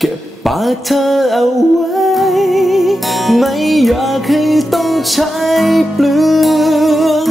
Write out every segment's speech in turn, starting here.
เก็บปากเธอเอาไว้ ไม่อยากให้ต้องใช้เปลือง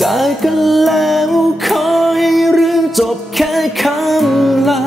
จากกันแล้วขอให้เรื่องจบแค่คำลา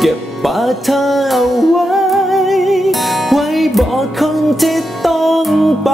เก็บปากเธอเอาไว้ ไว้บอกคนที่ต้องไป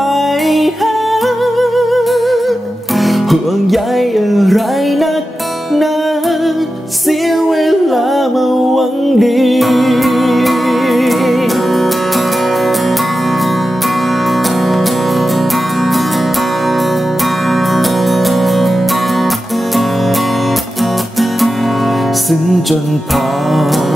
จนพอ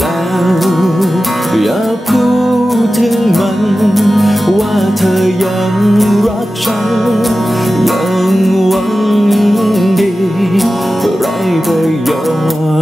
แล้ว อย่าพูดถึงมัน ว่าเธอยังรักฉัน ยังหวังดีไรประโย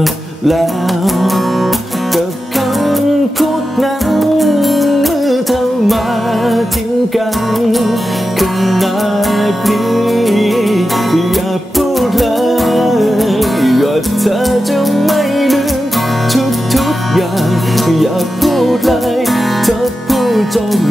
ชน์แล้วกับคำพูดนั้นเมื่อเธอมาทิ้งกันขนาดนี้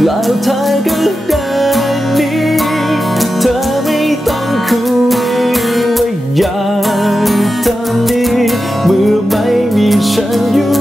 แล้วเธอก็เดินหนีเธอไม่ต้องคุยว่าอยากทำนี้เมื่อไม่มีฉันอยู่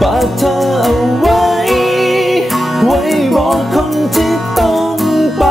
บปากเธอเอาไว้ ไว้บอกคนที่ต้องไป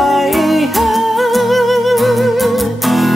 หา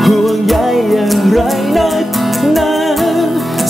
ห่วงใยอะไรนักนา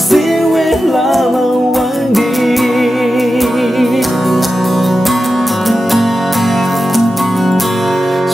เสียเวลามาหวังดี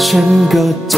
ฉันก็จ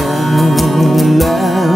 ำแล้ว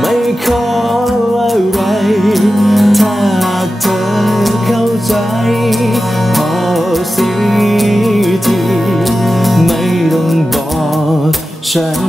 ไม่ขออะไร สีทีไม่ต้องบอกฉัน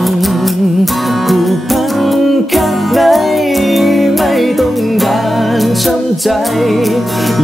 กูพันแค่ไหนไม่ต้องการช้ำใจ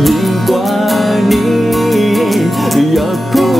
ยิ่งกว่านี้ อย่าพูด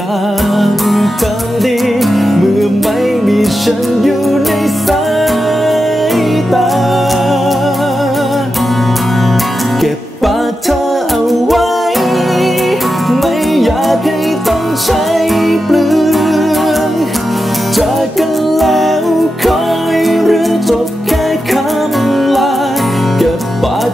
อย่างทำดี เมื่อไม่มีฉัน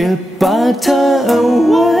ก็บปากเธอเอาไว้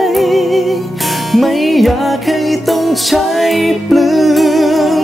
ไม่อยากให้ต้องใช้เปลือง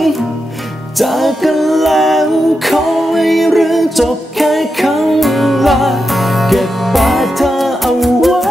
จากกันแล้วขอให้เรื่องจบแค่คำลาเก็บปากเธอเอาไว้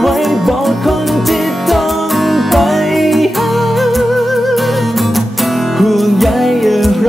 ไว้บอกคนที่ต้องไปหาห่วงใยอะไร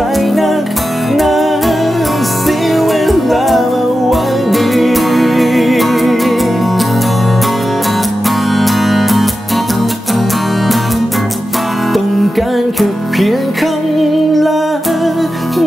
แค่เพียงคำลา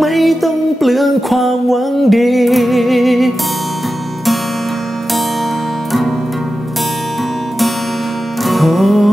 ไม่ต้องเปลืองความหวังดีโอ้